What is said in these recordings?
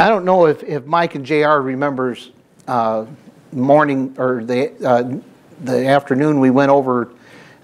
I don't know if, if Mike and JR remembers uh, morning or the, uh, the afternoon we went over.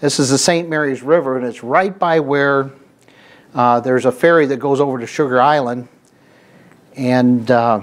This is the St. Mary's River, and it's right by where uh, there's a ferry that goes over to Sugar Island. And uh,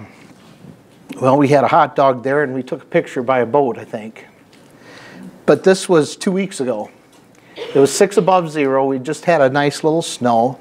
well, we had a hot dog there, and we took a picture by a boat, I think. But this was two weeks ago. It was six above zero. We just had a nice little snow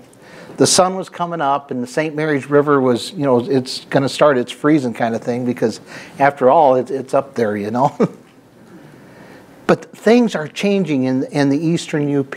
the sun was coming up and the St. Mary's River was, you know, it's going to start its freezing kind of thing because after all, it's, it's up there, you know. but things are changing in, in the eastern UP.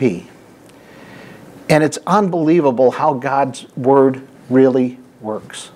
And it's unbelievable how God's word really works.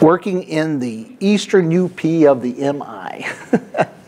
Working in the eastern UP of the MI.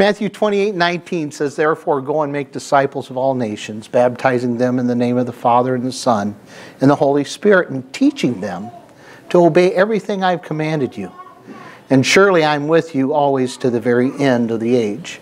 Matthew 28 19 says, Therefore, go and make disciples of all nations, baptizing them in the name of the Father and the Son and the Holy Spirit, and teaching them to obey everything I've commanded you. And surely I'm with you always to the very end of the age.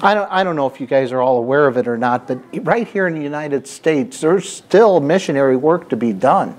I don't, I don't know if you guys are all aware of it or not, but right here in the United States, there's still missionary work to be done.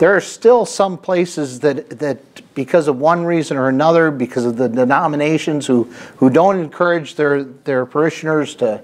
There are still some places that, that because of one reason or another, because of the denominations who, who don't encourage their, their parishioners to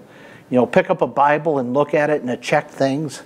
you know, pick up a Bible and look at it and to check things,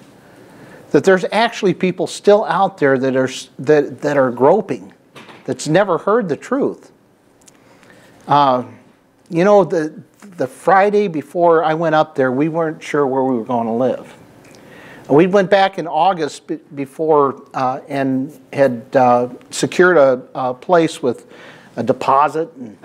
that there's actually people still out there that are, that, that are groping, that's never heard the truth. Uh, you know, the, the Friday before I went up there, we weren't sure where we were going to live. We went back in August before uh, and had uh, secured a, a, place with a deposit. And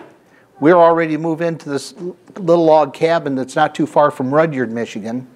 we were already to move into this little log cabin that's not too far from Rudyard, Michigan.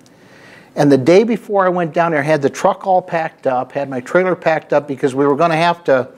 And the day before I went down there, I had the truck all packed up, had my trailer packed up because we were going to have to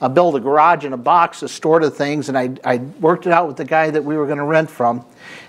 uh, build a garage and a box to store the things. And I, I worked it out with the guy that we were going to rent from.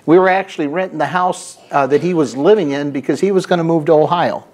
We were actually renting the house uh, that he was living in because he was going to move to Ohio.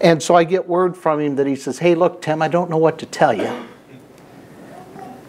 And so I get word from him that he says, Hey, look, Tim, I don't know what to tell you.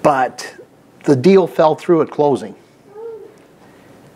But the deal fell through at closing.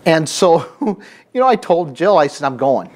And so, you know, I told Jill, I said, I'm going.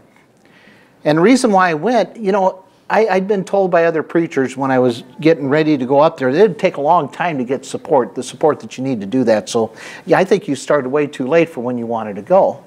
And the reason why I went, you know, I, had been told by other preachers when I was getting ready to go up there, it'd take a long time to get support, the support that you need to do that. So, yeah, I think you started way too late for when you wanted to go.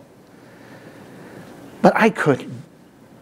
But I couldn't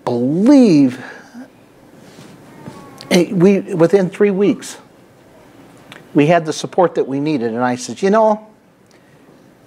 believe we, within three weeks, we had the support that we needed. And I said, you know,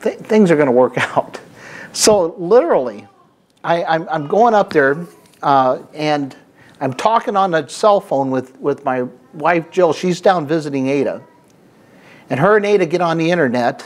th things are going to work out. So literally, I, am going up there uh, and I'm talking on the cell phone with, with my wife, Jill. She's down visiting Ada. And her and Ada get on the internet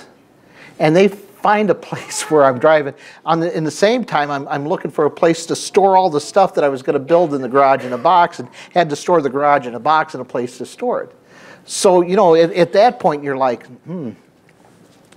and they find a place where I'm driving. On the, in the same time, I'm, I'm looking for a place to store all the stuff that I was going to build in the garage in a box and had to store the garage in a box and a place to store it. So, you know, at, at that point, you're like, hmm,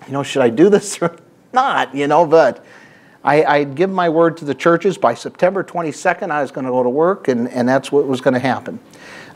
you know, should I do this or not? You know, but I, I'd given my word to the churches. By September 22nd, I was going to go to work, and, and that's what was going to happen.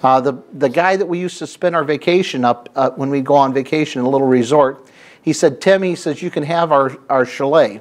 Uh, the, the guy that we used to spend our vacation up uh, when we go on vacation in a little resort, he said, Tim, he says, you can have our, our chalet.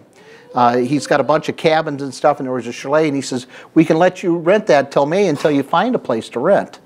Uh, he's got a bunch of cabins and stuff, and there was a chalet, and he says, we can let you rent that till May until you find a place to rent.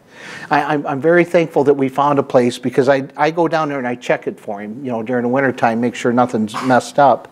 I, am very thankful that we found a place because I, I go down there and I check it for him, you know, during the wintertime, make sure nothing's messed up.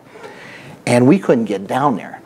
And we couldn't get down there.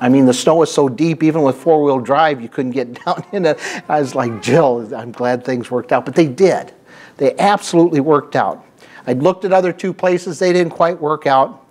I mean, the snow was so deep, even with four-wheel drive, you couldn't get down in it. I was like, Jill, I'm glad things worked out. But they did. They absolutely worked out. I looked at other two places, they didn't quite work out.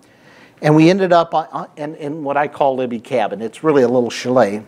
And we ended up in, in what I call Libby Cabin. It's really a little chalet.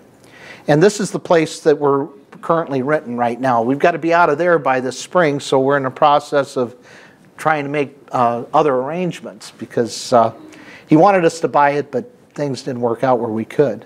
And this is the place that we're currently renting right now. We've got to be out of there by this spring, so we're in the process of trying to make uh, other arrangements because uh, he wanted us to buy it, but things didn't work out where we could.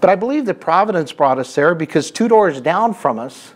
But I believe that Providence brought us there because two doors down from us,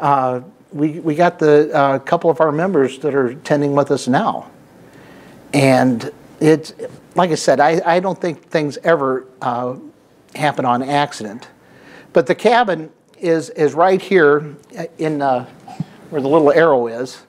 uh, we, we got the uh, couple of our members that are attending with us now. And it's, like I said, I, I don't think things ever uh, happen on accident. But the cabin is, is right here in uh, where the little arrow is.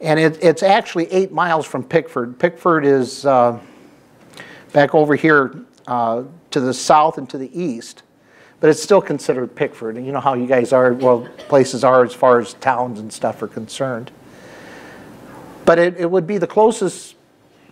And it, it's actually eight miles from Pickford. Pickford is uh, back over here uh, to the south and to the east. But it's still considered Pickford. And you know how you guys are, well, places are as far as towns and stuff are concerned. But it, it would be the closest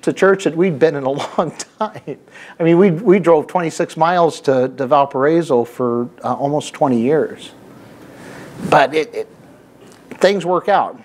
to church that we'd been in a long time. I mean, we, we drove 26 miles to, to Valparaiso for uh, almost 20 years. But it, it, things work out.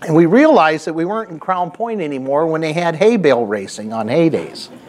And we realized that we weren't in Crown Point anymore when they had hay bale racing on hay days.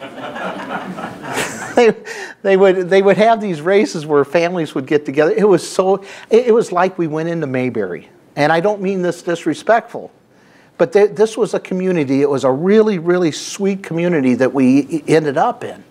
they, would, they would have these races where families would get together. It was so, it, it was like we went into Mayberry. And I don't mean this disrespectful, but th this was a community, it was a really, really sweet community that we ended up in.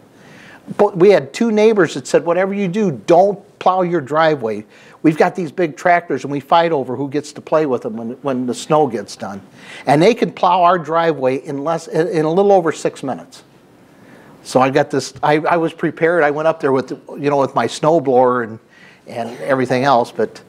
But we had two neighbors that said, whatever you do, don't plow your driveway. We've got these big tractors and we fight over who gets to play with them when, when the snow gets done. And they can plow our driveway in, less, in a little over six minutes. So I got this, I, I was prepared. I went up there with, you know, with my snowblower and, and everything else, but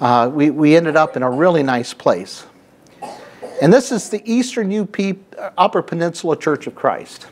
uh, we, we ended up in a really nice place. And this is the Eastern UP Upper Peninsula Church of Christ.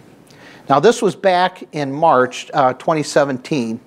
Now this was back in March uh, 2017.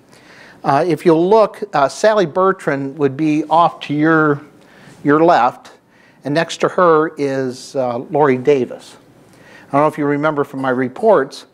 Uh, if you look, uh, Sally Bertrand would be off to your, your left, and next to her is uh, Lori Davis. I don't know if you remember from my reports,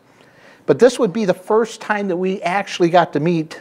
but this would be the first time that we actually got to meet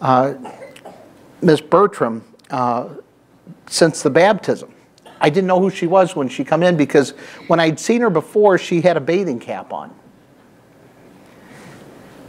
uh, Ms. Bertram uh, since the baptism. I didn't know who she was when she come in because when I'd seen her before, she had a bathing cap on.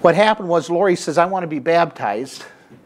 What happened was Lori says, I want to be baptized.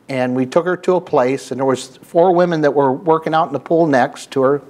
And we took her to a place, and there was four women that were working out in the pool next to her.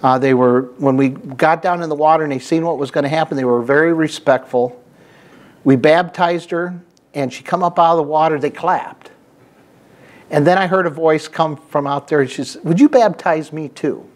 Uh, they were, when we got down in the water and they seen what was going to happen, they were very respectful. We baptized her, and she come up out of the water, they clapped. And then I heard a voice come from out there, she said, would you baptize me too?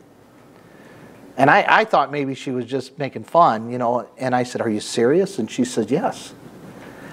And I, I thought maybe she was just making fun, you know, and I said, are you serious? And she said, yes.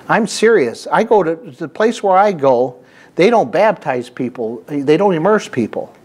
I'm serious. I go to the place where I go, they don't baptize people, they don't immerse people.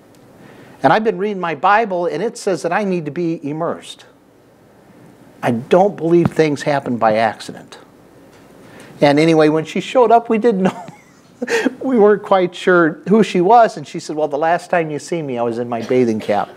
And I've been reading my Bible and it says that I need to be immersed. I don't believe things happen by accident. And anyway, when she showed up, we didn't know. we weren't quite sure who she was. And she said, Well, the last time you see me, I was in my bathing cap.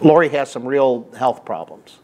Lori has some real health problems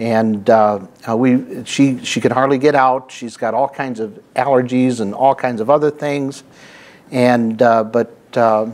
and uh, we, she, she can hardly get out. She's got all kinds of allergies and all kinds of other things. And, uh, but uh,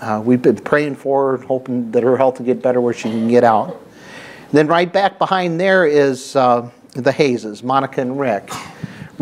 uh, we've been praying for her, hoping that her health will get better where she can get out. And then right back behind there is uh, the Hazes, Monica and Rick.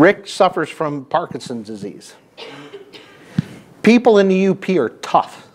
Rick suffers from Parkinson's disease. People in the UP are tough.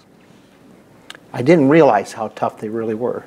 I didn't realize how tough they really were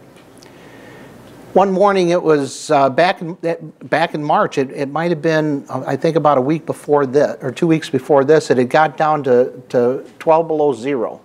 one morning it was uh, back in back in March. It, it might have been I think about a week before this or two weeks before this. It had got down to, to 12 below zero,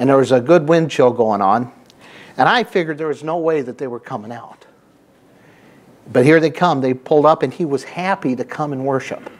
and there was a good wind chill going on, and I figured there was no way that they were coming out. But here they come. They pulled up, and he was happy to come and worship.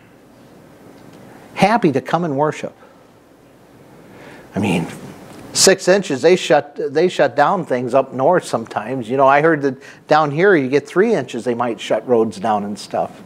Happy to come and worship. I mean, six inches, they shut, they shut down things up north sometimes. You know, I heard that down here you get three inches, they might shut roads down and stuff.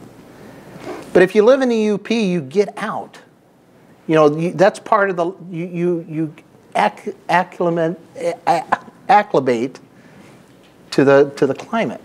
But if you live in the UP, you get out. You know, you, that's part of the, you, you, you acc acclimate, acclimate to the, to the climate.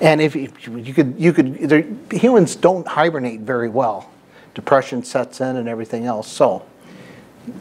And if you, could, you could, humans don't hibernate very well. Depression sets in and everything else. So,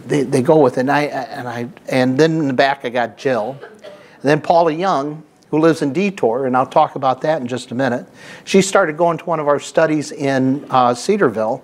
they, they go with it. And I, and I and then in the back I got Jill. And then Paula Young, who lives in Detour, and I'll talk about that in just a minute. She started going to one of our studies in uh, Cedarville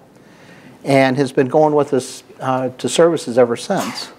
and has been going with us uh, to services ever since.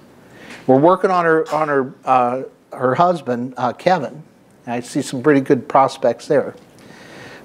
We're working on her on her uh, her husband uh, Kevin. I see some pretty good prospects there.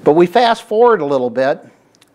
But we fast forward a little bit,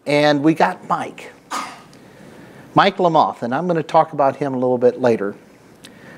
and we got Mike. Mike Lamoth, and I'm going to talk about him a little bit later.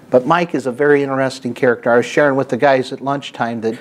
But Mike is a very interesting character. I was sharing with the guys at lunchtime that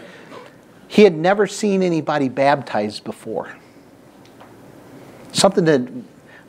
he had never seen anybody baptized before. Something that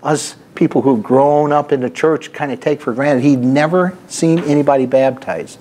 us people who've grown up in the church kind of take for granted. He'd never seen anybody baptized.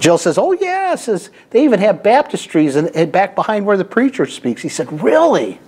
Jill says, oh yeah, says they even have baptistries and back behind where the preacher speaks. He said, really?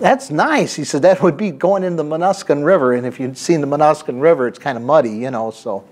that's nice. He said, that would be going in the Munuscong River. And if you've seen the Munuscong River, it's kind of muddy, you know, so.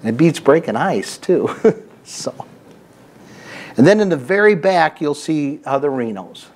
And it beats breaking ice, too. so. And then in the very back, you'll see uh, the Renos.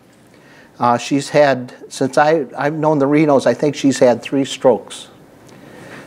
Uh, she's had, since I, I've known the Renos, I think she's had three strokes.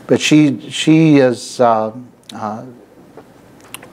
But she, she is, uh, uh,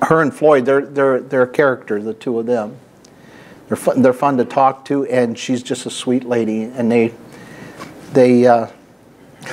her and Floyd, they're, they're, they're a character, the two of them. They're fun, they're fun to talk to, and she's just a sweet lady. And they, they, uh,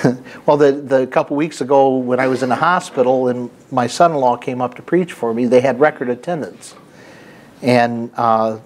well, the, the couple weeks ago when I was in the hospital and my son-in-law came up to preach for me, they had record attendance. And uh,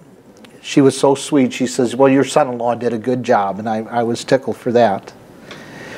she was so sweet. She says, well, your son-in-law did a good job, and I, I was tickled for that.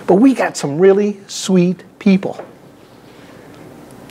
But we got some really sweet people.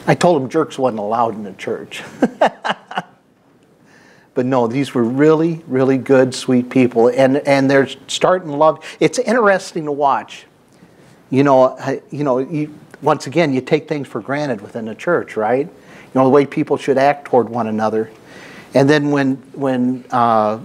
I told them jerks wasn't allowed in the church. But no, these were really, really good, sweet people, and and they're starting to love. It's interesting to watch. You know, you know, you, once again, you take things for granted within the church, right? You know the way people should act toward one another, and then when when uh,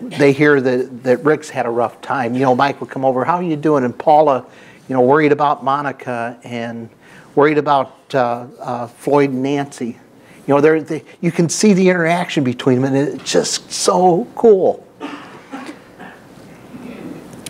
they hear that that Rick's had a rough time, you know, Mike would come over. How are you doing? And Paula, you know, worried about Monica and worried about uh, uh, Floyd and Nancy you know, they, you can see the interaction between them, and it's just so cool.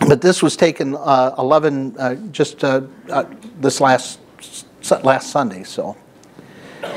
But this was taken uh, 11 uh, just uh, uh this last last Sunday. So,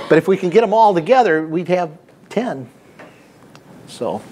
but if we can get them all together, we'd have 10. So,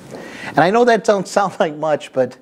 and I know that don't sound like much, but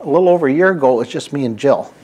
a little over a year ago, it was just me and Jill.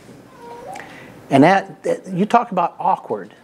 And that, that you talk about awkward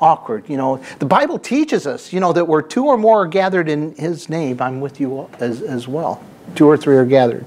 awkward. You know, the Bible teaches us, you know, that where two or more are gathered in His name, I'm with you as, as well. Two or three are gathered.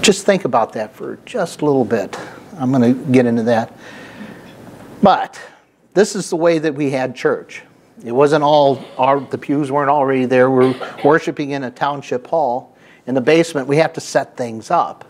Just think about that for just a little bit. I'm going to get into that. But this is the way that we had church. It wasn't all, our, the pews weren't already there. We're worshiping in a township hall. In the basement, we have to set things up.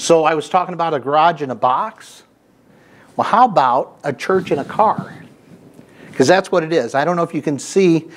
So I was talking about a garage in a box. Well, how about a church in a car? Because that's what it is. I don't know if you can see,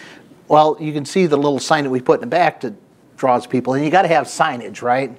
well, you can see the little sign that we put in the back that draws people, and you got to have signage, right?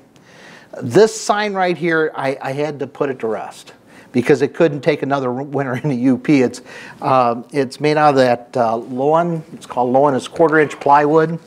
This sign right here, I, I, had to put it to rest because it couldn't take another winter in the UP. It's, uh, it's made out of that uh, Lowen, it's called Lowen, it's quarter inch plywood.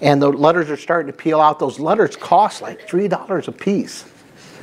And the letters are starting to peel out. Those letters cost like $3 a piece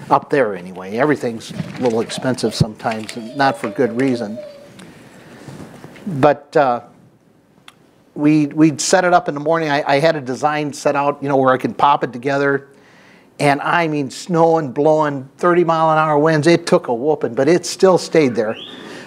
up there anyway. Everything's a little expensive sometimes, not for good reason. But uh, we we'd set it up in the morning. I, I, had a design set out, you know, where I could pop it together. And I mean, snowing, blowing, 30 mile an hour winds. It took a whooping, but it still stayed there.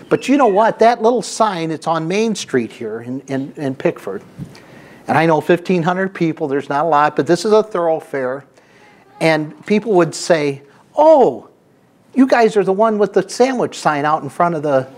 But you know what? That little sign, it's on Main Street here in, in, in Pickford. And I know 1,500 people, there's not a lot, but this is a thoroughfare. And people would say, oh, you guys are the one with the sandwich sign out in front of the.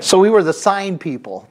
So we were the sign people.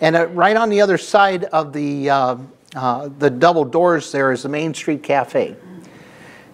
And uh, right on the other side of the, uh, uh, the double doors there is the Main Street Cafe.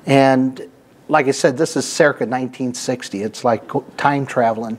And like I said, this is circa 1960. It's like time traveling.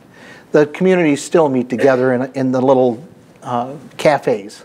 The communities still meet together in, in the little uh, cafes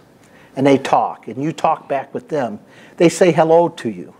and they talk, and you talk back with them. They say hello to you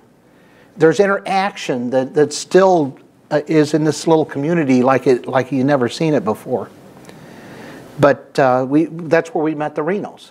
there's interaction that, that still uh, is in this little community like it like you've never seen it before. But uh, we that's where we met the Renos.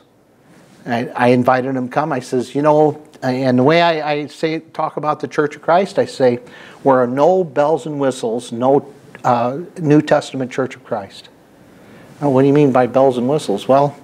I, I, invited them to come. I says, you know, and the way I, I, say talk about the Church of Christ, I say, we're no bells and whistles, no uh, New Testament Church of Christ. Oh, what do you mean by bells and whistles? Well,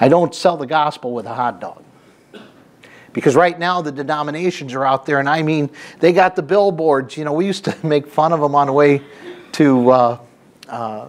I don't sell the gospel with a hot dog. Because right now the denominations are out there, and I mean, they got the billboards. You know, we used to make fun of them on the way to uh, uh,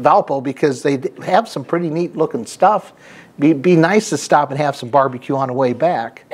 Valpo because they have some pretty neat looking stuff. Be, be nice to stop and have some barbecue on the way back.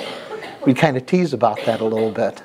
We kind of tease about that a little bit.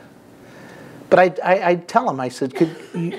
But I, I, I tell them, I said,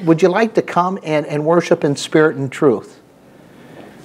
would you like to come and, and worship in spirit and truth?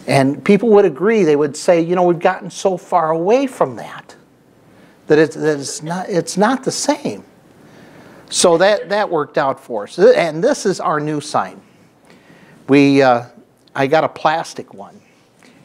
And people would agree. They would say, you know, we've gotten so far away from that that it's, that it's, not, it's not the same. So that, that worked out for us. And this is our new sign. We, uh, I got a plastic one.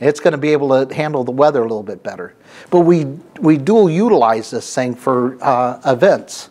It's going to be able to handle the weather a little bit better. But we, we dual utilize this thing for uh, events,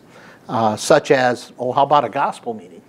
uh, such as, oh, how about a gospel meeting?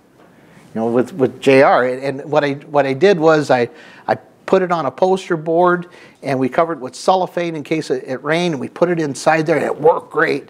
You know, with, with JR. And what I, what I did was I, I put it on a poster board and we covered it with cellophane in case it, it rained and we put it inside there and it worked great.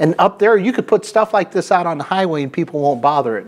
And up there, you could put stuff like this out on the highway and people won't bother it.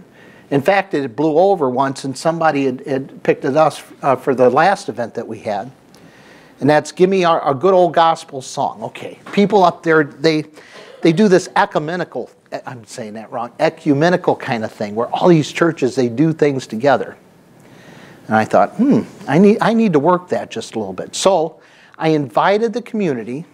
In fact, it blew over once and somebody had, had picked it up uh, for the last event that we had. And that's Give Me Our, our Good Old Gospel Song. Okay, people up there, they, they do this ecumenical, I'm saying that wrong, ecumenical kind of thing where all these churches, they do things together. And I thought, hmm, I need, I need to work that just a little bit. So I invited the community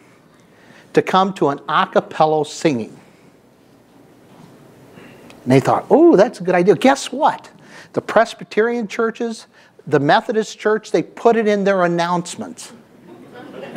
to come to an a cappella singing. And they thought, oh, that's a good idea. Guess what? The Presbyterian churches, the Methodist church, they put it in their announcements.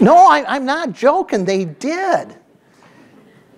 no, I, I'm not joking. They did.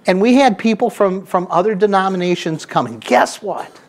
And we had people from, from other denominations coming. Guess what?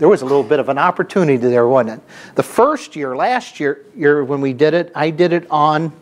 There was a little bit of an opportunity there, wasn't it? The first year, last year, year when we did it, I did it on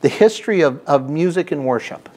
the history of, of music and worship.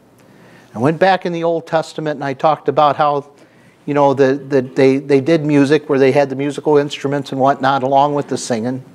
I went back in the Old Testament and I talked about how, you know, the, the, they, they did music where they had the musical instruments and whatnot along with the singing.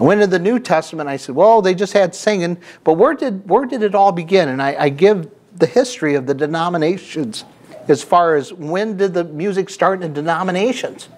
I went into the New Testament I said, well, they just had singing, but where did, where did it all begin? And I, I give the history of the denominations as far as when did the music start in denominations?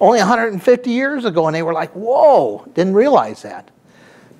Only 150 years ago, and they were like, whoa, didn't realize that.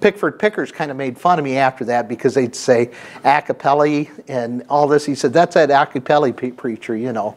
Pickford Pickers kind of made fun of me after that because they'd say a cappella and all this. He said, that's that a cappella preacher, you know.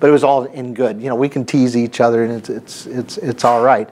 But it was all in good. You know, we can tease each other and it's, it's, it's, it's all right.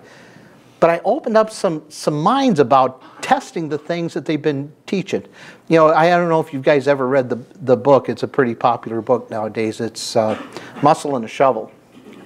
But I opened up some, some minds about testing the things that they've been teaching. You know, I, I don't know if you guys ever read the, the book. It's a pretty popular book nowadays. It's uh, Muscle and a Shovel.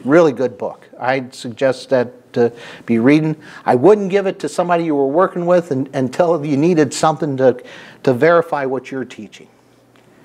Really good book. I'd suggest that to be reading. I wouldn't give it to somebody you were working with and, until you needed something to, to verify what you're teaching.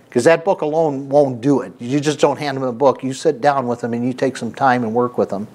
Because that book alone won't do it. You just don't hand them a book. You sit down with them and you take some time and work with them.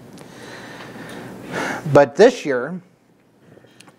But this year,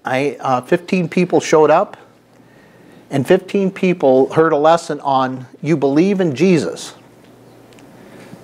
I, uh, 15 people showed up, and 15 people heard a lesson on you believe in Jesus,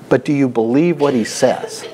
but do you believe what he says?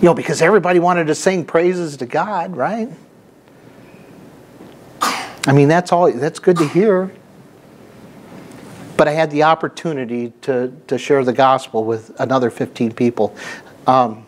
You know, because everybody wanted to sing praises to God, right? I mean, that's all, that's good to hear. But I had the opportunity to, to share the gospel with another 15 people. Um,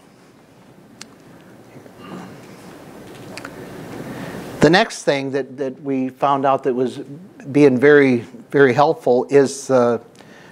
the next thing that, that we found out that was being very, very helpful is the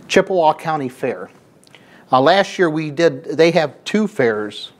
Chippewa County Fair. Uh, last year we did, they have two fairs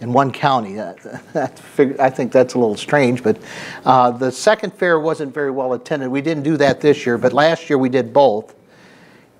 in one county. That, that I think that's a little strange, but uh, the second fair wasn't very well attended. We didn't do that this year, but last year we did both.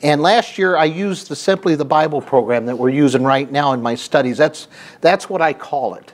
And last year I used the Simply the Bible program that we're using right now in my studies. That's, that's what I call it.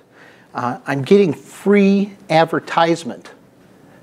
Uh, I'm getting free advertisement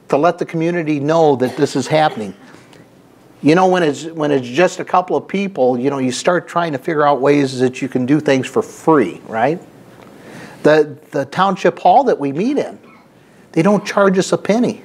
to let the community know that this is happening. You know, when it's, when it's just a couple of people, you know, you start trying to figure out ways that you can do things for free, right? The, the township hall that we meet in, they don't charge us a penny.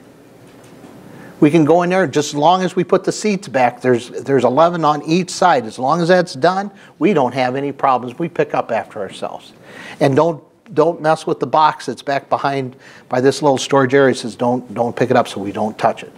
We can go in there just as long as we put the seats back. There's, there's 11 on each side. As long as that's done, we don't have any problems. We pick up after ourselves. And don't, don't mess with the box that's back behind by this little storage area. It says don't, don't pick it up so we don't touch it.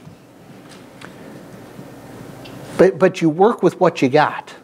But, but you work with what you got.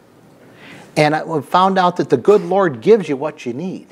And I found out that the good Lord gives you what you need.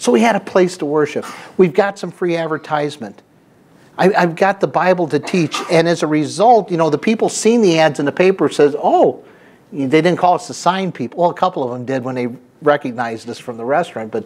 So we had a place to worship. We've got some free advertisement. I, have got the Bible to teach, and as a result, you know, the people seeing the ads in the paper says, "Oh, they didn't call us the sign people." Well, a couple of them did when they recognized us from the restaurant, but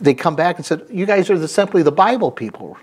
they come back and said, "You guys are the simply the Bible people."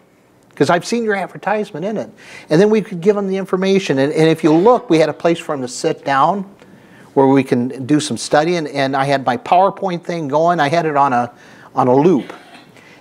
Because I've seen your advertisement in it. And then we could give them the information. And, and if you look, we had a place for them to sit down where we can do some studying. And I had my PowerPoint thing going. I had it on a, on a loop.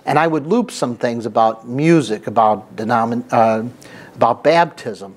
And I would loop some things about music, about, denomin- uh, about baptism,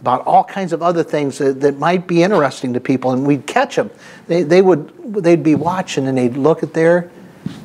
about all kinds of other things that, that, might be interesting to people. And we'd catch them. They, they would, they'd be watching and they'd look at there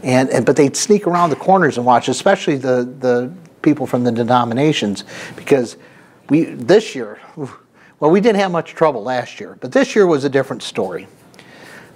And, and but they'd sneak around the corners and watch, especially the the people from the denominations, because we this year, well, we didn't have much trouble last year, but this year was a different story.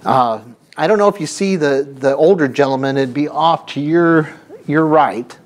Uh, I don't know if you see the the older gentleman; it'd be off to your your right.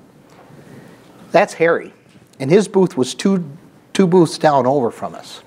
That's Harry, and his booth was two two booths down over from us.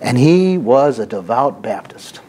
And he was a devout Baptist.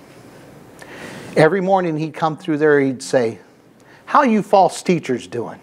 Every morning he'd come through there, he'd say, How you false teachers doing?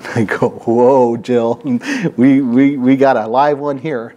I go, Whoa, Jill, we, we, we got a live one here.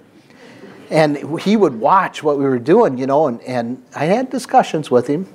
And he would watch what we were doing, you know, and, and I had discussions with him.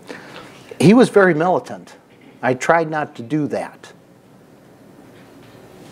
He was very militant. I tried not to do that.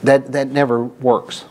That, that never works,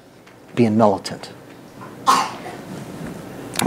being militant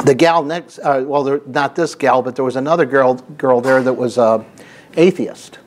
the gal next, uh, well, there, not this gal, but there was another girl, girl there that was uh, atheist.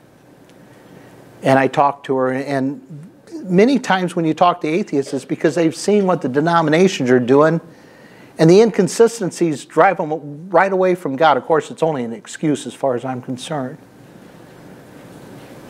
And I talked to her, and many times when you talk to atheists, it's because they've seen what the denominations are doing, and the inconsistencies drive them right away from God. Of course, it's only an excuse as far as I'm concerned.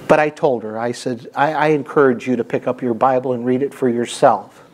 But I told her, I said, I, I encourage you to pick up your Bible and read it for yourself.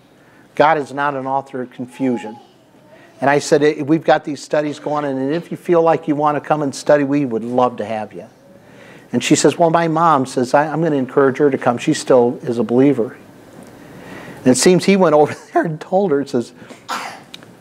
God is not an author of confusion. And I said, eh, We've got these studies going and if you feel like you want to come and study, we would love to have you. And she says, Well, my mom says, I, am going to encourage her to come. She still is a believer. And it seems he went over there and told her, says,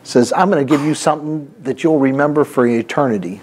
says I'm going to give you something that you'll remember for eternity.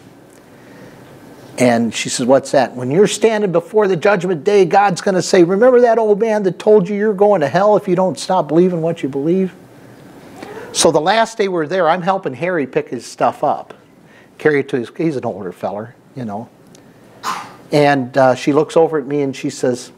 And she says, What's that? When you're standing before the judgment day, God's going to say, Remember that old man that told you you're going to hell if you don't stop believing what you believe? So the last day we are there, I'm helping Harry pick his stuff up, carry it to his. He's an older feller, you know. And uh, she looks over at me and she says,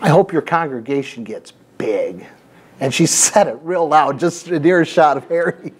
"I hope your congregation gets big." And she said it real loud, just an earshot of Harry.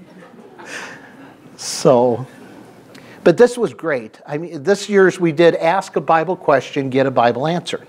so, but this was great. I mean, this year's we did ask a Bible question, get a Bible answer.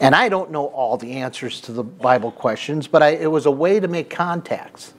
And I don't know all the answers to the Bible questions, but I, it was a way to make contacts.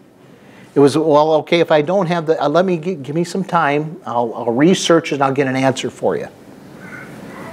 It was, well, okay, if I don't have the, uh, let me give, give me some time, I'll, I'll research and I'll get an answer for you.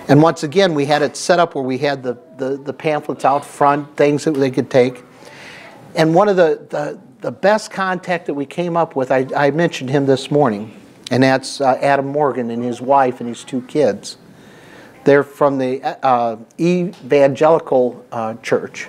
And once again, we had it set up where we had the, the, the pamphlets out front, things that they could take. And one of the, the, the best contact that we came up with, I, I mentioned him this morning, and that's uh, Adam Morgan and his wife and his two kids. They're from the uh, evangelical uh, church.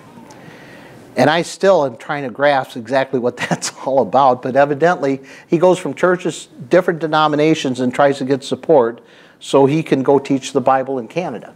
And I still am trying to grasp exactly what that's all about, but evidently he goes from churches, different denominations, and tries to get support so he can go teach the Bible in Canada.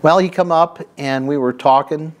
Well, he come up and we were talking,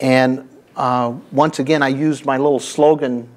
and uh, once again I used my little slogan.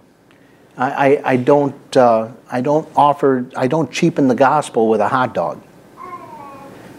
I, I, I don't uh, I don't offer I don't cheapen the gospel with a hot dog.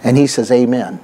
And he says, Amen.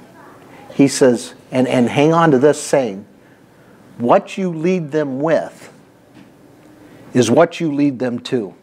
He says, and, and hang on to this saying, what you lead them with is what you lead them to.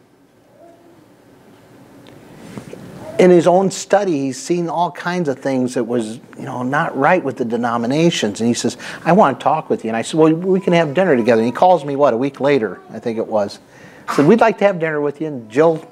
In his own study, he's seen all kinds of things that was, you know, not right with the denominations. And he says, I want to talk with you. And I said, Well, we can have dinner together. And he calls me, what, a week later, I think it was. I said, We'd like to have dinner with you. And Jill,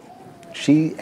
she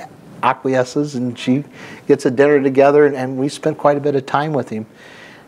acquiesces and she gets a dinner together and, we spent quite a bit of time with him.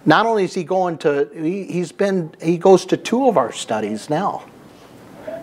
Not only is he going to, he, he's been, he goes to two of our studies now.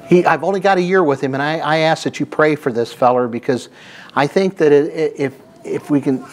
He, I've only got a year with him and I, I ask that you pray for this feller because I think that it, if, if we can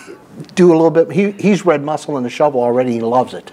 do a little bit, he, he's read Muscle and the Shovel already, he loves it.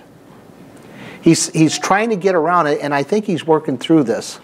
He's, he's trying to get around it and I think he's working through this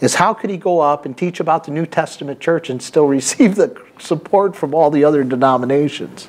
is how could he go up and teach about the New Testament church and still receive the support from all the other denominations?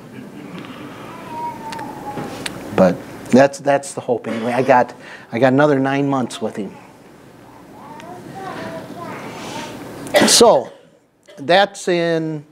But that's that's the hope anyway. I got I got another nine months with him. So that's in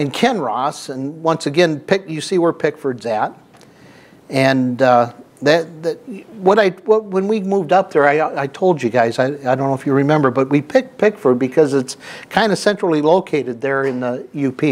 in Kinross, and once again, pick, you see where Pickford's at, and uh, that, that what I what, when we moved up there, I, I told you guys I, I don't know if you remember, but we picked Pickford because it's kind of centrally located there in the UP.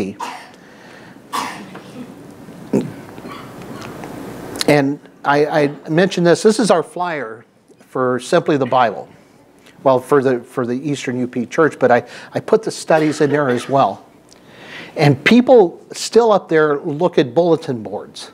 And I, I mentioned this. This is our flyer for simply the Bible. Well, for the for the Eastern UP Church, but I, I put the studies in there as well. And people still up there look at bulletin boards.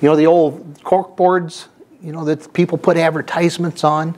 You know, the old cork boards, you know, that people put advertisements on.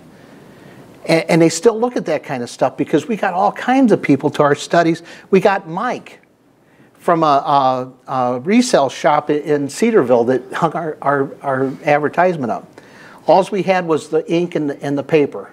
And, and, they still look at that kind of stuff because we got all kinds of people to our studies. We got Mike from a, a, a resale shop in Cedarville that hung our, our, our advertisement up. All we had was the ink and the, and the paper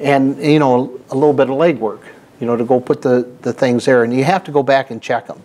and, you know, a little bit of legwork, you know, to go put the, the things there. And you have to go back and check them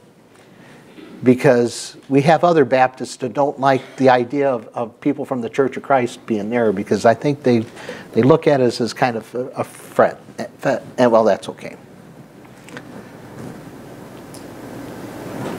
because we have other Baptists that don't like the idea of, of people from the Church of Christ being there because I think they, they look at us as kind of a, a threat. And well, that's okay.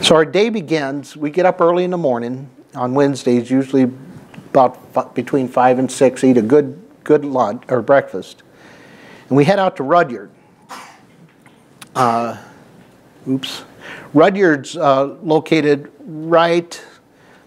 So our day begins. We get up early in the morning on Wednesdays, usually about between five and six. Eat a good good lunch or breakfast, and we head out to Rudyard. Uh, oops. Rudyard's uh, located right,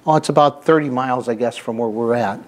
oh, it's about 30 miles, I guess, from where we're at.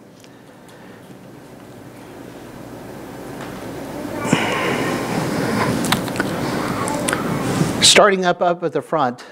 Starting up up at the front,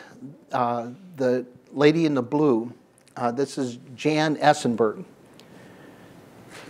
uh, the lady in the blue, uh, this is Jan Essenberg.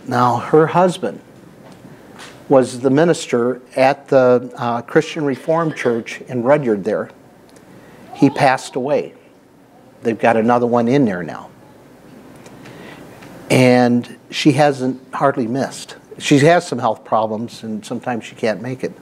Now, her husband was the minister at the uh, Christian Reformed Church in Rudyard there he passed away. They've got another one in there now. And she hasn't hardly missed. She has some health problems, and sometimes she can't make it.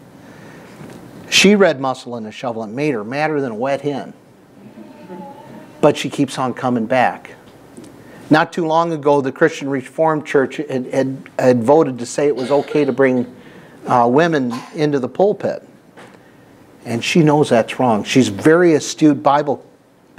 She read Muscle and a Shovel and made her madder than a wet hen. But she keeps on coming back. Not too long ago, the Christian Reformed Church had, had, had voted to say it was okay to bring uh, women into the pulpit. And she knows that's wrong. She's very astute Bible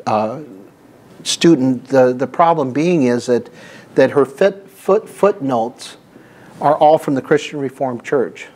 uh, student. The, the problem being is that, that her fit, foot, footnotes are all from the Christian Reformed Church.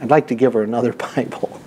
I'd like to give her another Bible.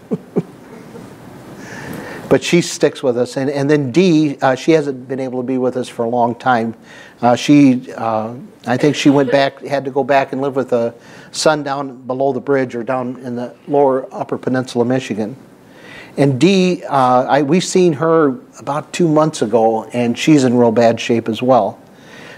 But she sticks with us. And, and then Dee, uh, she hasn't been able to be with us for a long time. Uh, she, uh, I think she went back, had to go back and live with a son down below the bridge or down in the lower upper peninsula, Michigan. And Dee, uh, I, we seen her about two months ago, and she's in real bad shape as well.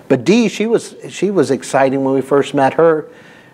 But Dee, she was she was exciting when we first met her.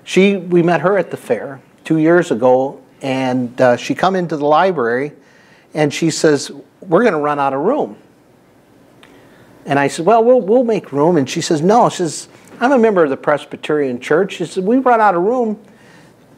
She we met her at the fair two years ago, and uh, she come into the library and she says, we're going to run out of room. And I said, well, well, we'll make room. And she says, no. She says, I'm a member of the Presbyterian Church. She said, we run out of room.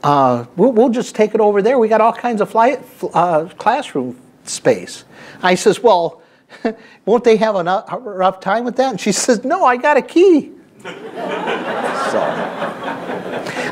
Uh, we'll, we'll, just take it over there. We got all kinds of fly, uh, classroom space. I says, well, won't they have a rough time with that? And she says, no, I got a key. so,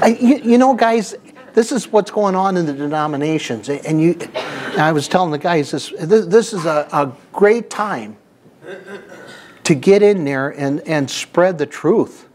I, you, you know, guys, this is what's going on in the denominations. And you, I was telling the guys this, this is a, a great time to get in there and, and spread the truth.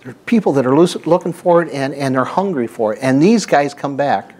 There are people that are looking for it and, and they're hungry for it. And these guys come back.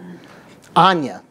Anya,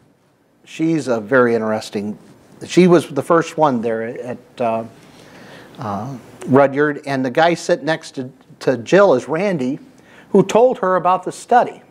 she's a very interesting, she was the first one there at uh, uh, Rudyard. And the guy sitting next to, to Jill is Randy, who told her about the study.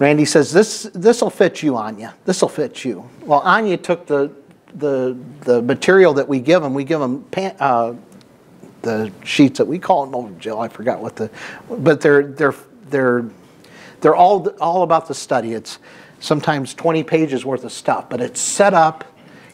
Randy says, this this will fit you, Anya. This will fit you. Well, Anya took the the the material that we give them. We give them uh, the sheets that we call them. Oh, Jill, I forgot what the, but they're they're they're they're all all about the study. It's sometimes 20 pages worth of stuff, but it's set up,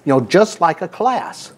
you know, just like a class.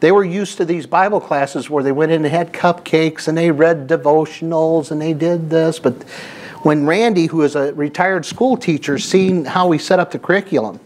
They were used to these Bible classes where they went in and had cupcakes and they read devotionals and they did this, but when Randy, who is a retired school teacher, seen how we set up the curriculum,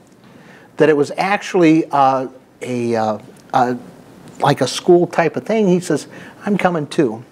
that it was actually uh, a, uh, like a school type of thing, he says, I'm coming too.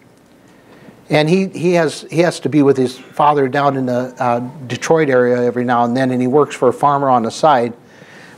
And he, he, has, he has to be with his father down in the uh, Detroit area every now and then, and he works for a farmer on the side.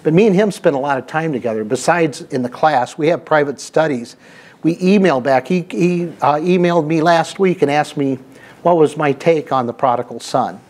But me and him spend a lot of time together. Besides in the class, we have private studies. We email back. He, he uh, emailed me last week and asked me what was my take on the prodigal son.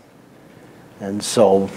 And so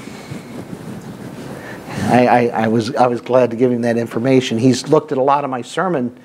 I, I, I, was, I was glad to give him that information. He's looked at a lot of my sermon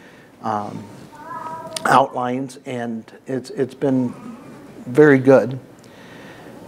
um, outlines, and it's, it's been very good.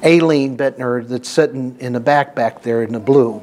Aileen Bittner, that's sitting in the back back there in the blue,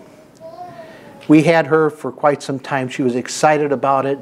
We had her for quite some time. She was excited about it.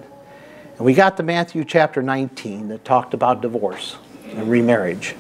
And we got to Matthew chapter 19 that talked about divorce and remarriage.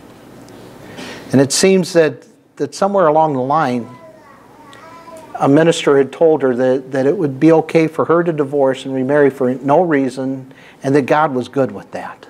And it seems that, that somewhere along the line, a minister had told her that, that it would be okay for her to divorce and remarry for no reason, and that God was good with that.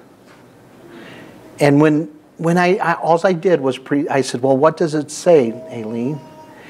And when, when I, I all I did was pre, I said, Well, what does it say, Aileen?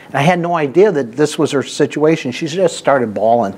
And I had no idea that this was her situation. She just started bawling.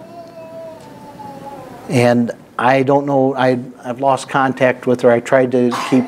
And I don't know, I, I've lost contact with her. I tried to keep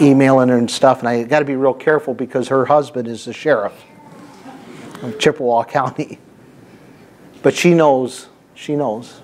emailing her and stuff, and I got to be real careful because her husband is the sheriff of Chippewa County. But she knows, she knows.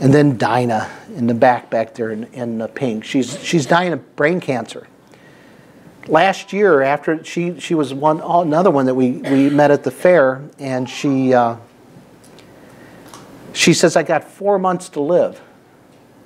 And then Dinah in the back back there in, in the pink. She's, she's dying of brain cancer. Last year, after she, she was one another one that we, we met at the fair, and she uh, she says I got four months to live,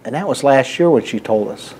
and that was last year when she told us.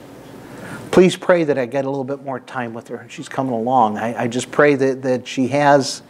Please pray that I get a little bit more time with her. She's coming along. I, I just pray that, that she has,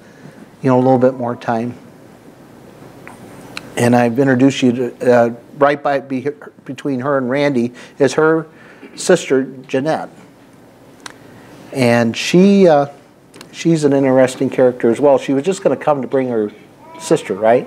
you know, a little bit more time. And I've introduced you to uh, right by be, between her and Randy is her sister Jeanette, and she uh, she's an interesting character as well. She was just going to come to bring her sister, right?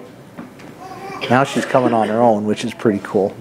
Now she's coming on her own, which is pretty cool.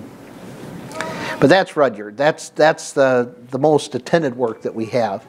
But that's Rudyard. That's that's the the most attended work that we have.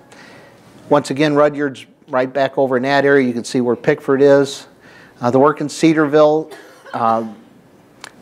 Once again, Rudyard's right back over in that area. You can see where Pickford is. Uh, the work in Cedarville. Uh,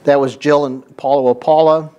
that was Jill and Paula Paula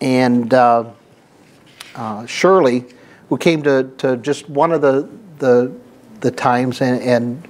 and uh, uh, Shirley, who came to, to just one of the the, the times, and, and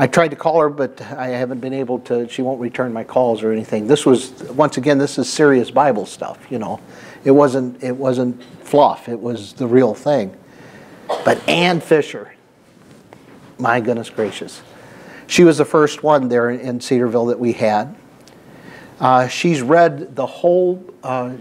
I tried to call her, but I haven't been able to. She won't return my calls or anything. This was once again, this is serious Bible stuff. You know, it wasn't it wasn't fluff. It was the real thing. But Ann Fisher, my goodness gracious, she was the first one there in Cedarville that we had. Uh, she's read the whole uh,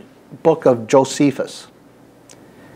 book of Josephus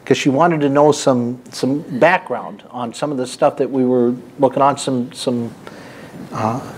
because she wanted to know some some background on some of the stuff that we were looking on, some some uh,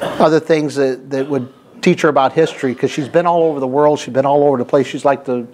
other things that, that would teach her about history because she's been all over the world. She's been all over the place. She's like the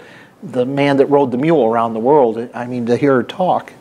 the man that rode the mule around the world. I mean, to hear her talk.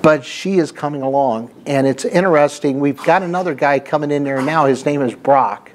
But she is coming along, and it's interesting. We've got another guy coming in there now. His name is Brock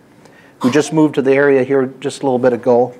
who just moved to the area here just a little bit ago.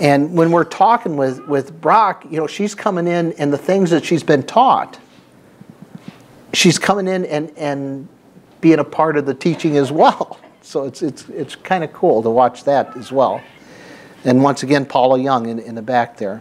And when we're talking with, with Brock, you know, she's coming in and the things that she's been taught, she's coming in and, and being a part of the teaching as well. So it's, it's, it's kind of cool to watch that as well. And once again, Paula Young in, in the back there.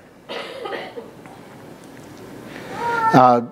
Uh,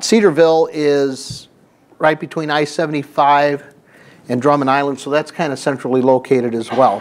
Cedarville is right between I 75 and Drummond Island, so that's kind of centrally located as well.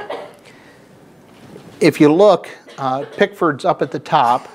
If you look, uh, Pickford's up at the top,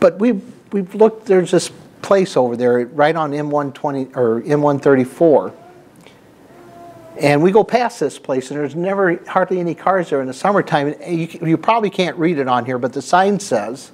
but we've, we've looked. There's this place over there, right on M120 or M134, and we go past this place, and there's never hardly any cars there in the summertime. You, you probably can't read it on here, but the sign says,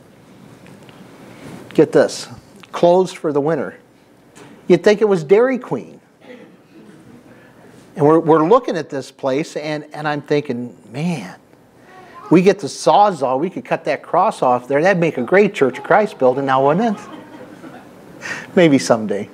"Get this, closed for the winter." You'd think it was Dairy Queen. And we're, we're looking at this place, and, and I'm thinking, man, we get the sawzall, we could cut that cross off there. That'd make a great Church of Christ building now, wouldn't it? maybe someday.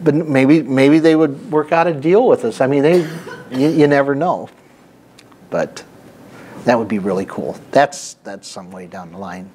But maybe maybe they would work out a deal with us. I mean, they you, you never know. But that would be really cool. That's that's some way down the line.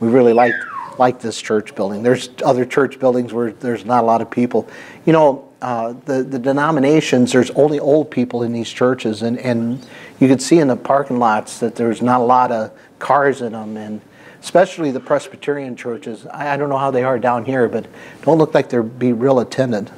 We really like like this church building. There's other church buildings where there's not a lot of people. You know, uh, the, the denominations, there's only old people in these churches, and, and you could see in the parking lots that there's not a lot of cars in them, and especially the Presbyterian churches. I, I don't know how they are down here, but don't look like they're be real attended.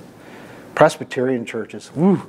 Presbyterian churches, woo.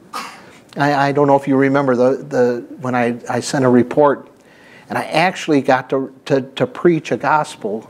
I, I don't know if you remember the, the when I, I sent a report, and I actually got to, to, to preach a gospel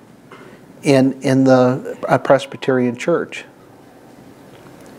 in, in the Presbyterian church.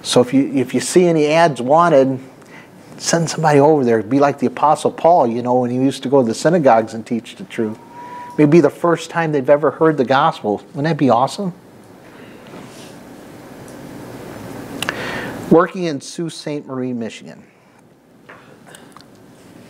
So if you, if you see any ads wanted, send somebody over there. Be like the Apostle Paul, you know, when he used to go to the synagogues and teach the truth. Maybe the first time they've ever heard the gospel. Wouldn't that be awesome? Working in Sault Ste. Marie, Michigan.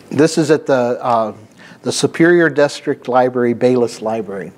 This is at the, uh, the Superior District Library, Bayliss Library.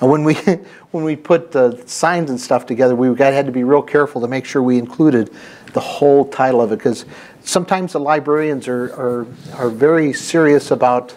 And when we, when we put the signs and stuff together, we got, had to be real careful to make sure we included the whole title of it because sometimes the librarians are, are, are very serious about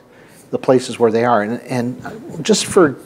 the places where they are. And, and just for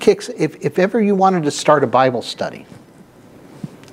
kicks, if, if ever you wanted to start a Bible study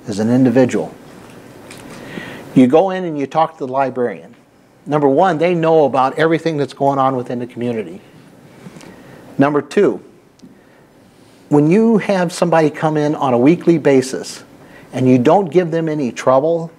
as an individual, you go in and you talk to the librarian. Number one, they know about everything that's going on within the community. Number two, when you have somebody come in on a weekly basis and you don't give them any trouble,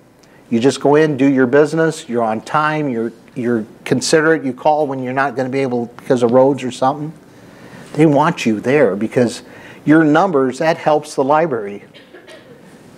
you just go in, do your business, you're on time, you're, you're considerate, you call when you're not going to be able because of roads or something. They want you there because your numbers, that helps the library.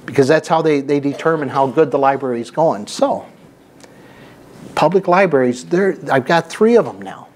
Because that's how they, they determine how good the library is going. So, public libraries, there I've got three of them now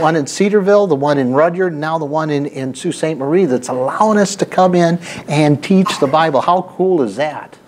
one in Cedarville, the one in Rudyard, now the one in, in Sault Ste. Marie that's allowing us to come in and teach the Bible. How cool is that?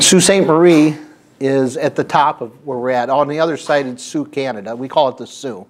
Sault Ste. Marie is at the top of where we're at. On the other side, it's Soo, Canada. We call it the Soo.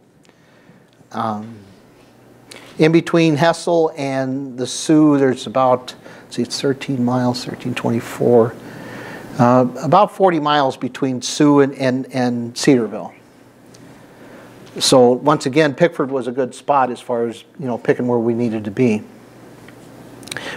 Um, in between Hessel and the Soo, there's about, see, it's 13 miles, 1324. Uh, about 40 miles between Soo and, and, and Cedarville. So once again, Pickford was a good spot as far as you know picking where we needed to be.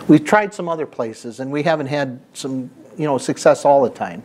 We've tried some other places and we haven't had some you know success all the time.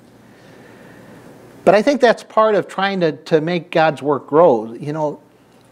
But I think that's part of trying to, to make God's work grow. You know,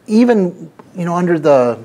even you know under the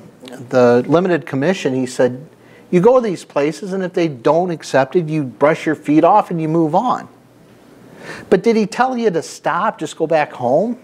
the limited commission, he said you go to these places, and if they don't accept it, you brush your feet off and you move on. But did he tell you to stop, just go back home?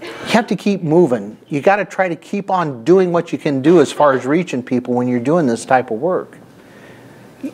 You have to keep moving. You got to try to keep on doing what you can do as far as reaching people when you're doing this type of work.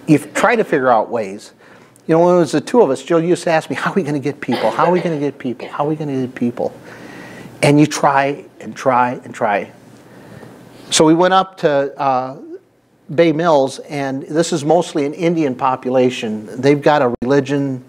You try to figure out ways. You know, when it was the two of us, Jill used to ask me, How are we going to get people? How are we going to get people? How are we going to get people? And you try and try and try. So we went up to uh, Bay Mills, and this is mostly an Indian population. They've got a religion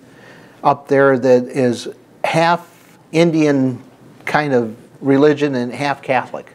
up there that is half Indian kind of religion and half Catholic.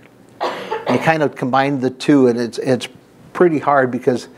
They kind of combined the two, and it's it's pretty hard because,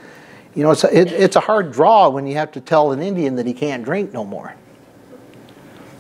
you know, it's a, it, it's a hard draw when you have to tell an Indian that he can't drink no more.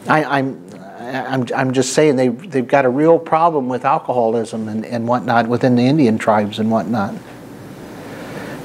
I, I'm I'm, I'm just saying they've, they've got a real problem with alcoholism and, and whatnot within the Indian tribes and whatnot.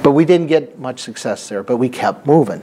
But we didn't get much success there, but we kept moving.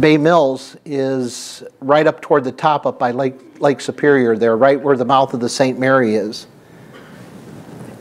Bay Mills is right up toward the top up by Lake, Lake Superior there, right where the mouth of the St. Mary is.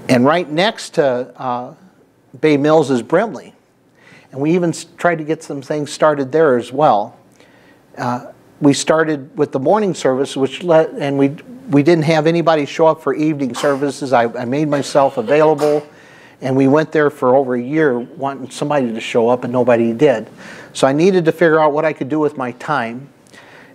And right next to uh, Bay Mills is Brimley. And we even tried to get some things started there as well. Uh, we started with the morning service, which let, and we, we didn't have anybody show up for evening services. I, I made myself available and we went there for over a year wanting somebody to show up, and nobody did. So I needed to figure out what I could do with my time.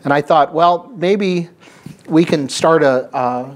And I thought, well, maybe we can start a, uh,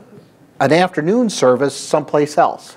an afternoon service someplace else.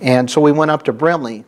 And so we went up to Brimley.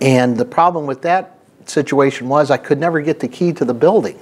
And the problem with that situation was I could never get the key to the building.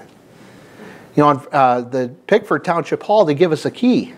You know, uh, the Pickford Township Hall, they give us a key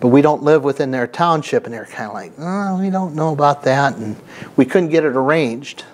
but we don't live within their township. And they're kind of like, oh, we don't know about that. And we couldn't get it arranged.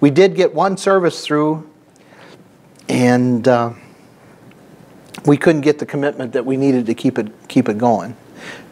We did get one service through, and uh, we couldn't get the commitment that we needed to keep it, keep it going.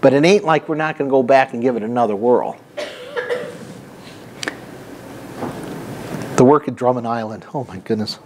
But it ain't like we're not going to go back and give it another whirl. The work at Drummond Island, oh my goodness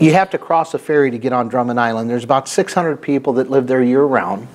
you have to cross a ferry to get on Drummond Island. There's about 600 people that live there year round.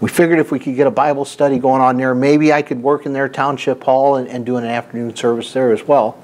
We figured if we could get a Bible study going on there, maybe I could work in their township hall and, and do an afternoon service there as well.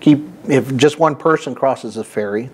Keep if just one person crosses the ferry.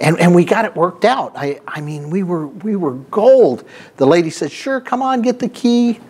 And, and we got it worked out. I, I mean, we were, we were gold. The lady said, sure, come on, get the key.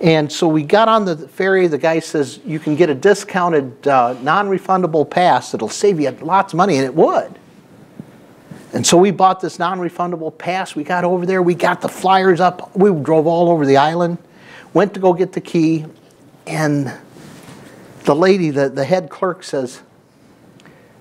And so we got on the ferry. The guy says, you can get a discounted, uh, non-refundable pass that'll save you lots of money, and it would. And so we bought this non refundable pass. We got over there, we got the flyers up, we drove all over the island. went to go get the key, and the lady, the, the head clerk says,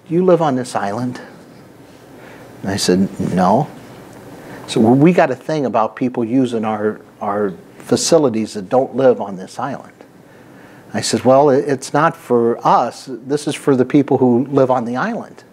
Do you live on this island? And I said, No. So we got a thing about people using our, our facilities that don't live on this island. I said, Well, it's not for us. This is for the people who live on the island.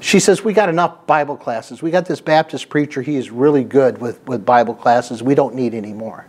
She says, We got enough Bible classes. We got this Baptist preacher. He is really good with, with Bible classes. We don't need any more.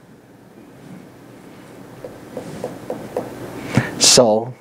So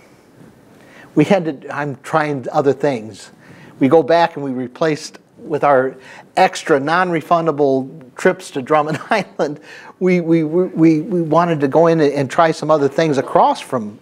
we had to, I'm trying other things. We go back and we replaced with our extra non-refundable trips to Drummond Island, we, we, we, we wanted to go in and try some other things across from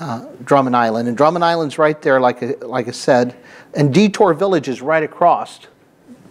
uh, Drummond Island. And Drummond Island's right there, like I, like I said, and DeTour Village is right across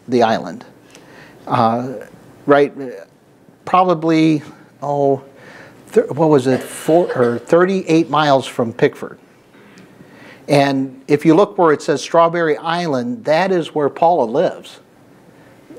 the island. Uh, right, probably, oh, what was it, four, or 38 miles from Pickford. And if you look where it says Strawberry Island, that is where Paula lives,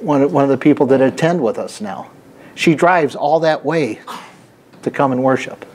one of, one of the people that attend with us now. She drives all that way to come and worship.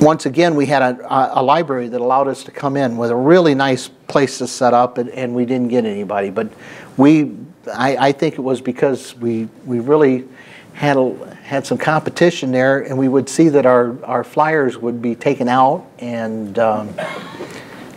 Once again, we had a, a, library that allowed us to come in with a really nice place to set up, and, and we didn't get anybody. But we, I, I think it was because we, we really had, a, had some competition there, and we would see that our, our flyers would be taken out and um,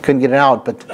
couldn't get it out. But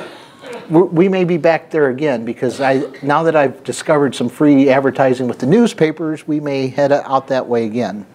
we may be back there again because I now that I've discovered some free advertising with the newspapers, we may head out that way again.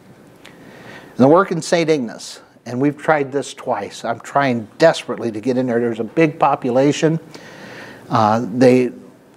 And the work in St. Ignace, and we've tried this twice. I'm trying desperately to get in there. There's a big population. Uh, they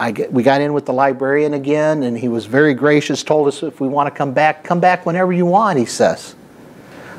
get, we got in with the librarian again, and he was very gracious, told us if we want to come back, come back whenever you want, he says.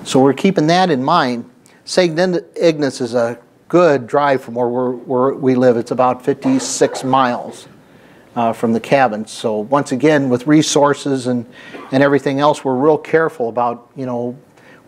So we're keeping that in mind. St. Ignace is a good drive from where, where we live. It's about 56 miles uh, from the cabin. So once again, with resources and, and everything else, we're real careful about, you know,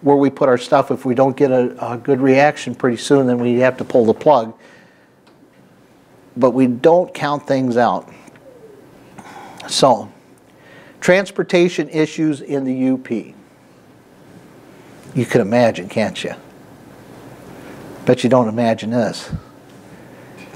where we put our stuff. If we don't get a, a good reaction pretty soon, then we have to pull the plug but we don't count things out. So, transportation issues in the UP. You can imagine, can't you? Bet you don't imagine this.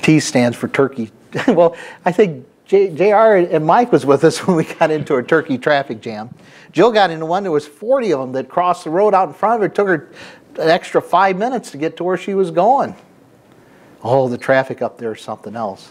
T stands for turkey. well, I think J, JR and Mike was with us when we got into a turkey traffic jam. Jill got into one, there was 40 of them that crossed the road out in front of her. It took her an extra five minutes to get to where she was going. Oh, the traffic up there is something else.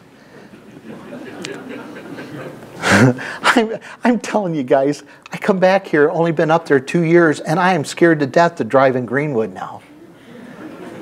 I'm, I'm telling you guys, I come back here, only been up there two years, and I am scared to death to drive in Greenwood now.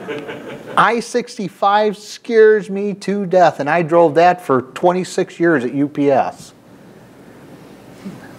I 65 scares me to death, and I drove that for 26 years at UPS.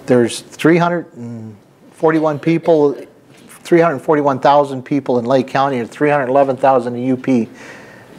There's 341 people, 341,000 people in Lake County, and 311,000 in UP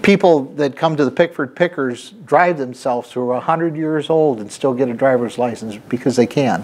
people that come to the Pickford Pickers drive themselves who are 100 years old and still get a driver's license because they can.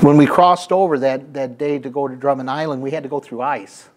When we crossed over that, that day to go to Drummond Island, we had to go through ice.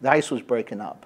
The ice was breaking up.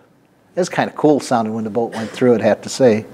It was kind of cool sounding when the boat went through it, I have to say.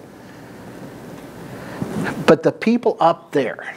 But the people up there,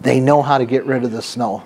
they know how to get rid of the snow.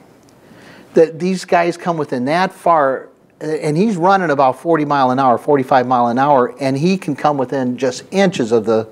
The, these guys come within that far and he's running about 40 mile an hour, 45 mile an hour, and he can come within just inches of the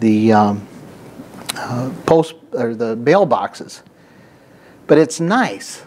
the um, uh, post or the mailboxes. But it's nice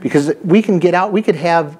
because we can get out. We could have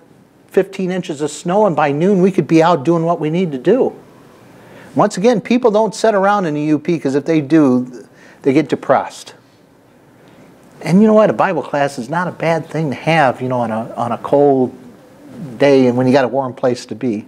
15 inches of snow, and by noon we could be out doing what we need to do. Once again, people don't sit around in the UP because if they do, they get depressed. And you know what? A Bible class is not a bad thing to have, you know, on a, on a cold day and when you got a warm place to be.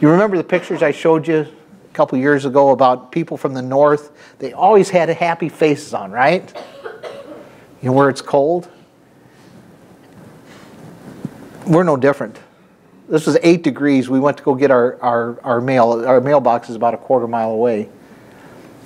You remember the pictures I showed you a couple years ago about people from the north? They always had happy faces on, right? You know where it's cold? We're no different. This was eight degrees. We went to go get our, our, our mail. Our mailbox is about a quarter mile away.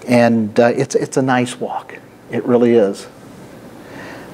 And uh, it's, it's a nice walk. It really is.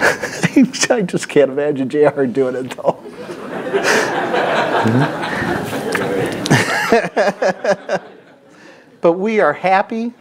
I just can't imagine JR doing it though. but we are happy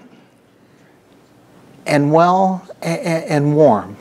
and well and, warm.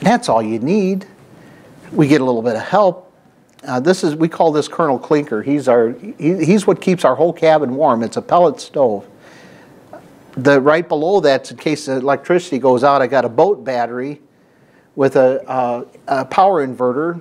That's all you need. We get a little bit of help. Uh, this is we call this Colonel Clinker. He's our he, he's what keeps our whole cabin warm. It's a pellet stove. The right below that's in case the electricity goes out. I got a boat battery with a, uh, a power inverter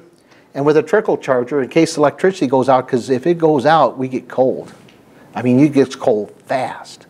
and with a trickle charger in case electricity goes out. Because if it goes out, we get cold. I mean, it gets cold fast.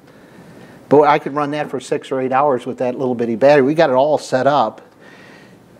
But I could run that for six or eight hours with that little bitty battery. We got it all set up.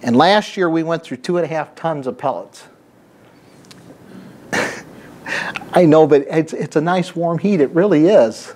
And last year we went through two and a half tons of pellets. I know, but it's, it's a nice warm heat. It really is.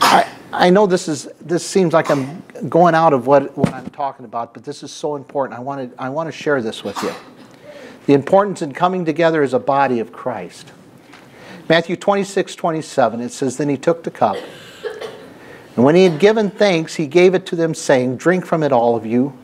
I, I know this is this seems like I'm going out of what, what I'm talking about, but this is so important. I want to I want to share this with you. The importance in coming together as a body of Christ. Matthew 26, 27, it says, Then he took the cup. And when he had given thanks, he gave it to them, saying, Drink from it, all of you.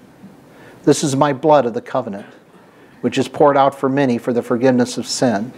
This is my blood of the covenant, which is poured out for many for the forgiveness of sin.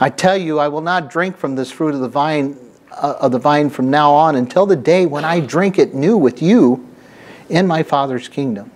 I tell you, I will not drink from this fruit of the vine Uh, of the vine from now on until the day when I drink it new with you in my Father's kingdom.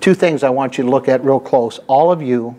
Two things I want you to look at real close all of you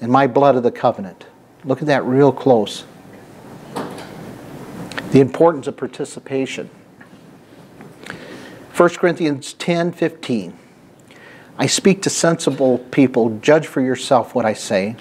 and my blood of the covenant. Look at that real close. The importance of participation. 1 Corinthians 10 15. I speak to sensible people. Judge for yourself what I say.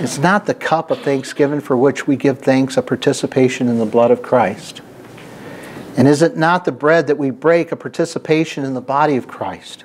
Is not the cup of thanksgiving for which we give thanks a participation in the blood of Christ? And is it not the bread that we break a participation in the body of Christ?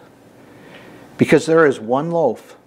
Because there is one loaf.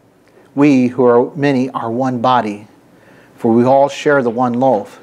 We, who are many, are one body for we all share the one loaf.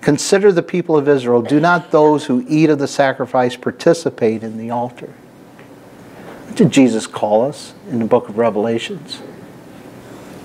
Consider the people of Israel. Do not those who eat of the sacrifice participate in the altar? What did Jesus call us in the book of Revelations?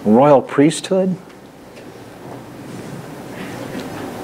Royal priesthood?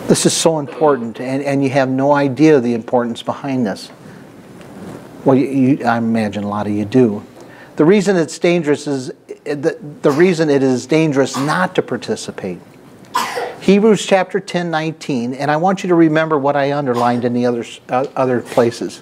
This is so important, and, and you have no idea the importance behind this. Well, you, you, I imagine a lot of you do. The reason it's dangerous is the, the reason it is dangerous not to participate Hebrews chapter 10, 19, and I want you to remember what I underlined in the other, uh, other places.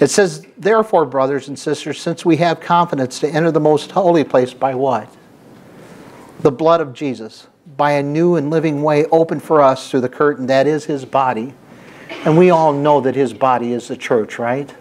It says, Therefore, brothers and sisters, since we have confidence to enter the most holy place by what? The blood of Jesus, by a new and living way open for us through the curtain that is his body. And we all know that his body is the church, right?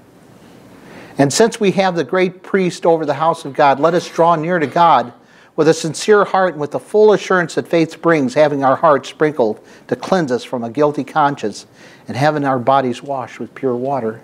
And since we have the great priest over the house of God, let us draw near to God with a sincere heart and with the full assurance that faith brings, having our hearts sprinkled to cleanse us from a guilty conscience and having our bodies washed with pure water.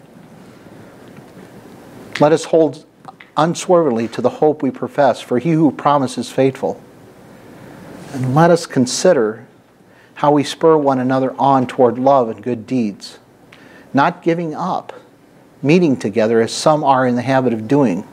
Let us hold unswervingly to the hope we profess, for he who promises faithful. And let us consider how we spur one another on toward love and good deeds, not giving up, meeting together as some are in the habit of doing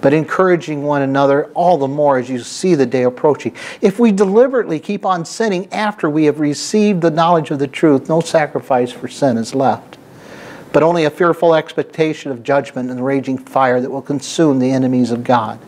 but encouraging one another all the more as you see the day approaching. If we deliberately keep on sinning after we have received the knowledge of the truth, no sacrifice for sin is left, but only a fearful expectation of judgment and the raging fire that will consume the enemies of God.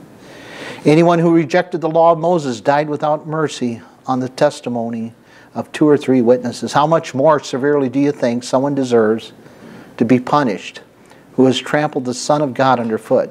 Anyone who rejected the law of Moses died without mercy on the testimony of two or three witnesses. How much more severely do you think someone deserves to be punished who has trampled the Son of God underfoot?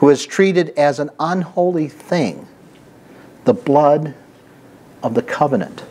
who has treated as an unholy thing the blood of the covenant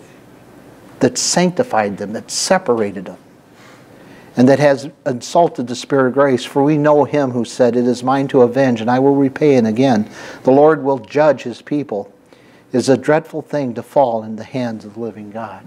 that sanctified them, that separated them, and that has insulted the Spirit of grace. For we know him who said, It is mine to avenge, and I will repay. And again, the Lord will judge his people. It is a dreadful thing to fall in the hands of the living God.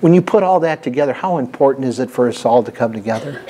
When you put all that together, how important is it for us all to come together?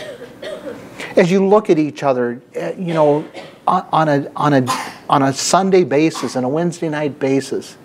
As you look at each other, eh, you know, on a, on a, on a Sunday basis and a Wednesday night basis,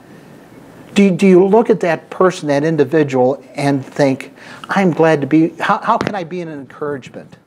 do, do you look at that person, that individual, and think, I'm glad to be, how, how can I be an encouragement?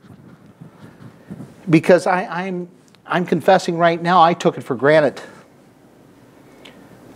Because I, I'm, I'm confessing right now, I took it for granted.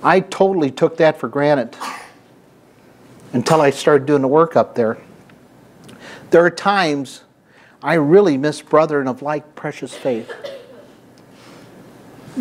I totally took that for granted until I started doing the work up there. There are times I really miss brethren of like precious faith.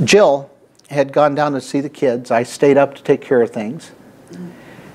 Jill had gone down to see the kids. I stayed up to take care of things.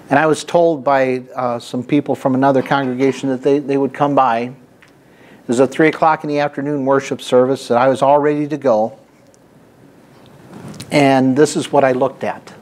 And I was told by uh, some people from another congregation that they, they would come by. It was a 3 o'clock in the afternoon worship service, and I was all ready to go. And this is what I looked at.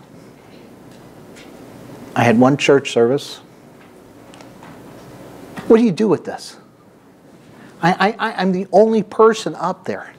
I had one church service. What do you do with this? I, I, I'm the only person up there.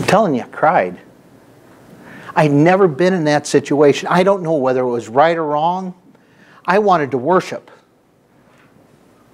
I'm telling you, I cried. I'd never been in that situation. I don't know whether it was right or wrong. I wanted to worship.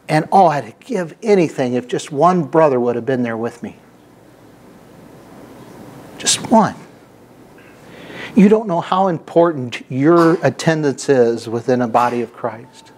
And oh, I'd give anything if just one brother would have been there with me. Just one. You don't know how important your attendance is within a body of Christ.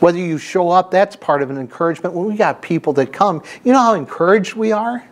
Whether you show up, that's part of an encouragement. When we got people that come, you know how encouraged we are?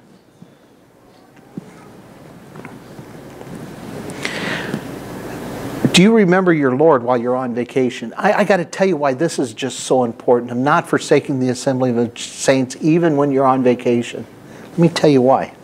Do you remember your Lord while you're on vacation? I, I got to tell you why this is just so important. I'm not forsaking the assembly of the saints even when you're on vacation. Let me tell you why.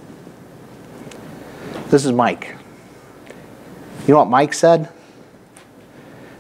This is Mike. You know what Mike said?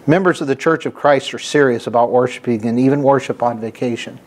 Members of the Church of Christ are serious about worshiping and even worship on vacation.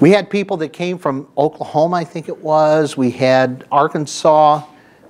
We had people that came from Oklahoma, I think it was. We had Arkansas,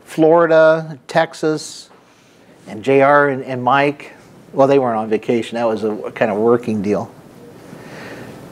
Florida, Texas, and JR and, and Mike, well, they weren't on vacation. That was a kind of working deal.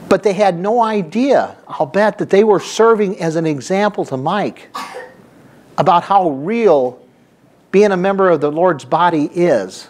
But they had no idea, I'll bet, that they were serving as an example to Mike about how real being a member of the Lord's body is.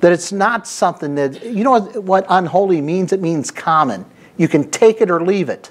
That it's not something that, you know what unholy means? It means common. You can take it or leave it.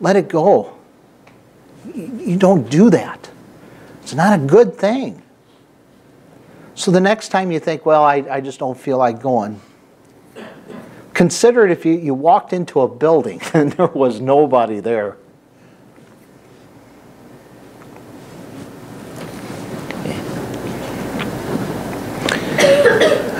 Let it go. You don't do that. It's not a good thing. So the next time you think, well, I, I just don't feel like going, consider it if you, you walked into a building and there was nobody there.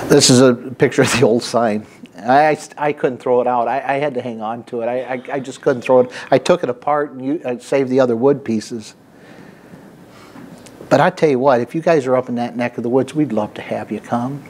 This is a picture of the old sign. I, I couldn't throw it out. I, I had to hang on to it. I, I, I, just couldn't throw it. I took it apart and you, I saved the other wood pieces. But I tell you what, if you guys are up in that neck of the woods, we'd love to have you come.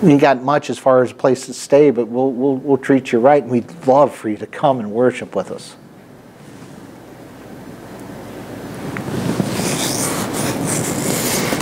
We ain't got much as far as a place to stay, but we'll, we'll, we'll treat you right, and we'd love for you to come and worship with us.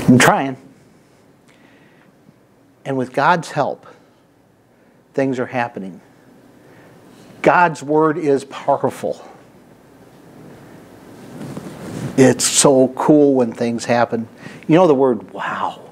I'm trying. And with God's help, things are happening. God's word is powerful. It's so cool when things happen. You know the word wow.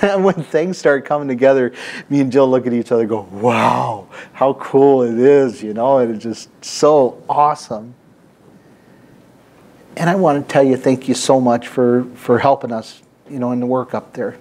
when things start coming together, me and Jill look at each other go, wow, how cool it is, you know, and it's just so awesome. And I want to tell you thank you so much for, for helping us, you know, in the work up there.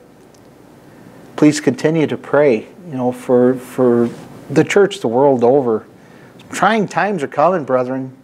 Please continue to pray, you know, for, for the church the world over. Trying times are coming, brethren.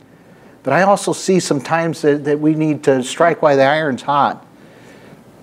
But I also see sometimes that, that we need to strike while the iron's hot.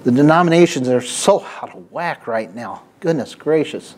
The denominations are so out of whack right now. Goodness gracious.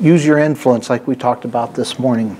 Use your influence like we talked about this morning.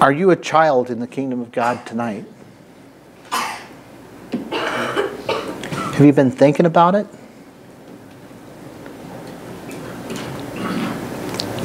Are you a child in the kingdom of God tonight? Have you been thinking about it?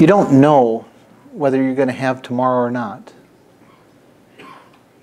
You don't know whether you're going to have tomorrow or not.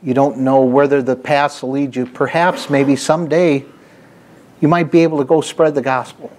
You don't know whether the path will lead you. Perhaps, maybe someday, you might be able to go spread the gospel.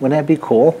Wouldn't that be cool?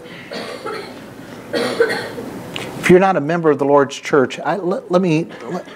If you're not a member of the Lord's church, I, let, let, me,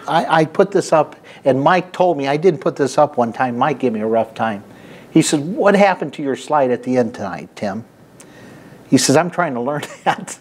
I, I put this up, and Mike told me, I didn't put this up one time. Mike gave me a rough time. He said, What happened to your slide at the end tonight, Tim? He says, I'm trying to learn that.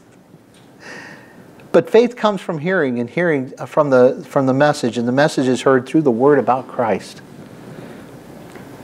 But faith comes from hearing, and hearing uh, from the, from the message, and the message is heard through the word about Christ.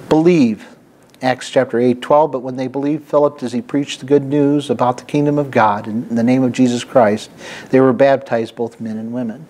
Believe, Acts chapter 8, 12. But when they believed Philip as he preached the good news about the kingdom of God in the name of Jesus Christ, they were baptized, both men and women.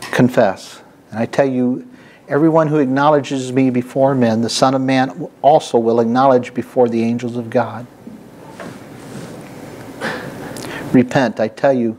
Confess. And I tell you, everyone who acknowledges me before men, the Son of Man also will acknowledge before the angels of God. Repent, I tell you,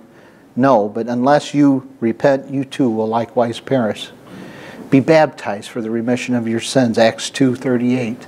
no, but unless you repent, you too will likewise perish. be baptized for the remission of your sins, Acts 2.38,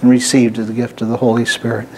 and received the gift of the Holy Spirit.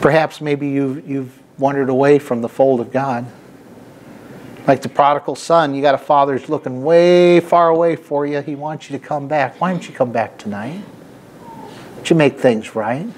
Perhaps maybe you've, you've wandered away from the fold of God. Like the prodigal son, you got a father who's looking way far away for you. He wants you to come back. Why don't you come back tonight? Don't you make things right?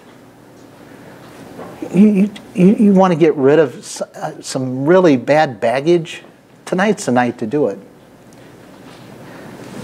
You, you, you want to get rid of uh, some really bad baggage? Tonight's the night to do it.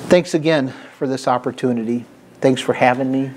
Thanks again for this opportunity. Thanks for having me.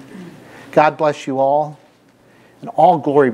God bless you all. And all glory